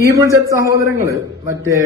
ഈ മുൻചത് സഹോദരങ്ങൾ മറ്റേ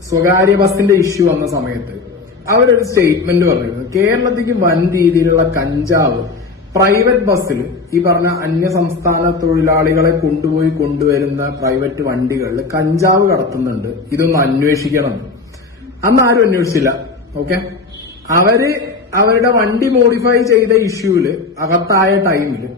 സ്വകാര്യ ബസിന്റെ ഇഷ്യൂ വന്ന സമയത്ത് അവരൊരു സ്റ്റേറ്റ്മെന്റ് പറഞ്ഞിരുന്നു. കേരളത്തിലേക്ക് വൻ രീതിയിലുള്ള കഞ്ചാവ് പ്രൈവറ്റ് ബസ്സിൽ ഈ പറഞ്ഞ അന്യ സംസ്ഥാന തൊഴിലാളികളെ കൊണ്ടുപോയി കൊണ്ടുവരുന്ന പ്രൈവറ്റ് വണ്ടികളിൽ കഞ്ചാവ് കടത്തുന്നുണ്ട്. ഇതൊന്ന് അന്വേഷിക്കണം. അന്ന് ആരും അന്വേഷിച്ചില്ല. ഓക്കെ അവർ അവരുടെ വണ്ടി മോഡിഫൈ ചെയ്ത ഇഷ്യൂൽ അകത്തായ ടൈമിൽ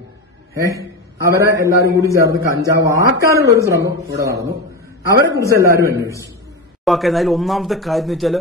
ഏഹ്? അവരെ എല്ലാവരും കൂടി ചേർന്ന് കഞ്ചാവ് ആക്കാനുള്ള ഒരു ശ്രമം ഇവിടെ നടന്നു. അവരെ കുറിച്ച് എല്ലാവരും അന്വേഷിച്ചു. അതിൽ ഒന്നാമത്തെ കാര്യം എന്ന് വെച്ചാൽ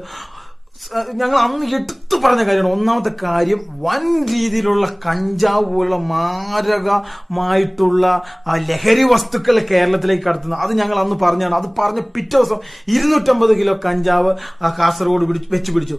ഞങ്ങൾ അന്ന് എടുത്തു പറഞ്ഞ കാര്യമാണ്. ഒന്നാമത്തെ കാര്യം വൻ രീതിയിലുള്ള കഞ്ചാവ് പോലുള്ള മാരകമായിട്ടുള്ള ആ ലഹരി വസ്തുക്കൾ കേരളത്തിലേക്ക് കടത്തുന്നത് അത് ഞങ്ങൾ അന്ന് പറഞ്ഞാണ്. അത് പറഞ്ഞ പിറ്റേ ദിവസം ഇരുന്നൂറ്റമ്പത് കിലോ കഞ്ചാവ് ആ കാസർഗോഡ് പിടിച്ച് വെച്ച് പിടിച്ചു.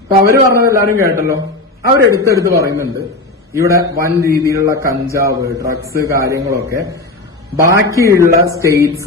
അപ്പൊ അവർ പറഞ്ഞത് എല്ലാവരും കേട്ടല്ലോ. അവരെടുത്തെടുത്ത് പറയുന്നുണ്ട്. ഇവിടെ വൻ രീതിയിലുള്ള കഞ്ചാവ് ഡ്രഗ്സ് കാര്യങ്ങളൊക്കെ ബാക്കിയുള്ള സ്റ്റേറ്റ്സ്